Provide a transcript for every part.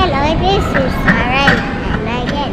Hello, this is Sara and Megan.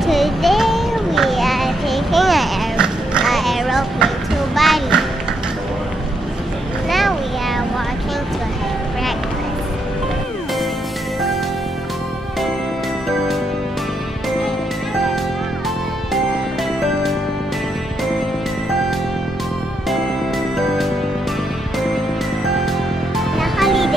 Today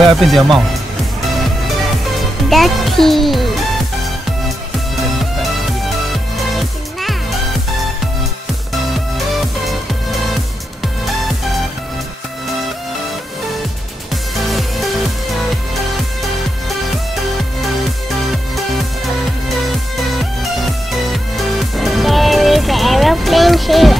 Where.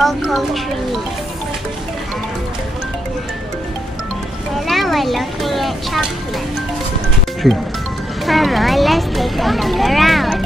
now we're looking at chocolate. Tree. Come on, let's take a look around.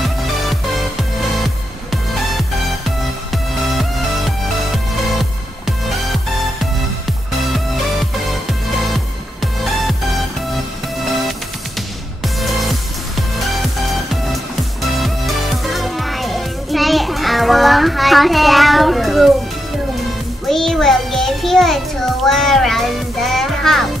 Around the house.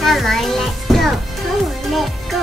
Come on, let's go. Come on, let's go.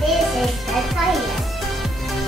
This is the.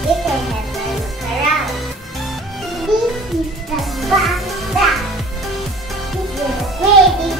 We can have a look around. This is the. This is.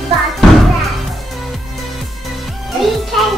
We can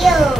nice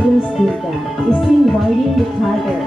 Goddess Durga is seen riding the tiger,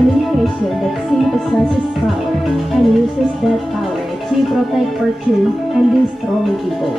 an indication that she possesses power and uses that power to protect virtue and destroy evil.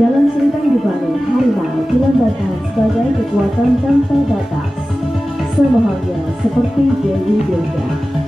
Jalan Sintang dibangun harimau dilambangkan sebagai kekuatan tanpa batas. Sama seperti Dewi Durga.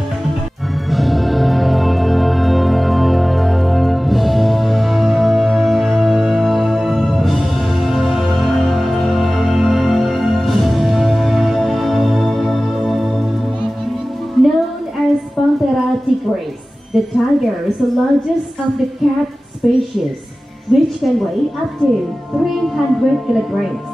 The tiger is the largest of the cat species, which can weigh up to 300 kilograms.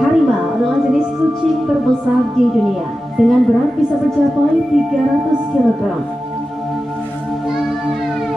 Harimau adalah jenis kucing terbesar di dunia dengan berat bisa mencapai 300 kg.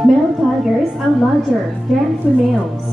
Male tigers are larger than females.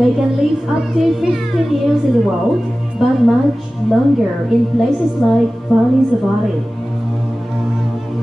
They can live up to 15 years in the wild, but much longer in places like Bali Safari.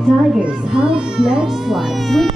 Tigers have black stripes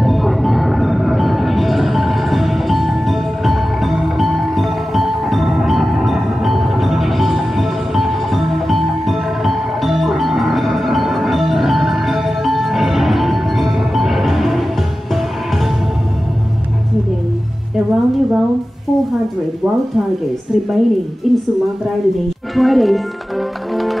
only around 400 wild tigers remaining in Sumatra, Indonesia. Fridays.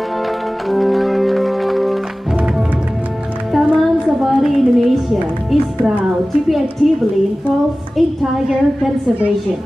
Taman Safari Indonesia is proud to be actively involved in tiger conservation.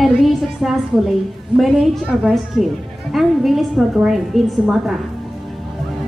And we successfully manage a rescue and release program in Sumatra,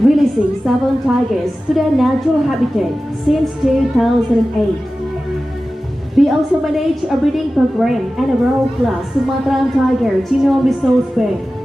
releasing seven tigers to their natural habitat since 2008. We also manage a breeding program and a world-class Sumatran tiger genome resource bank.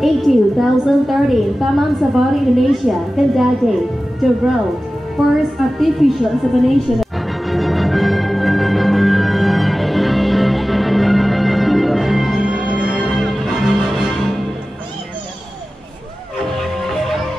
In 2013, Taman Safari Indonesia conducted the world's first artificial insemination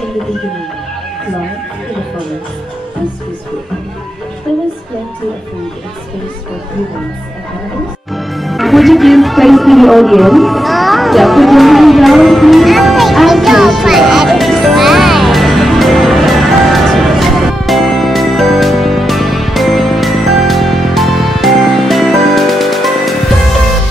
In the beginning, God in the forest was peaceful. There was plenty of food and space for humans and animals. Would you please face to the audience? Ah. จะคุณยังไงเรา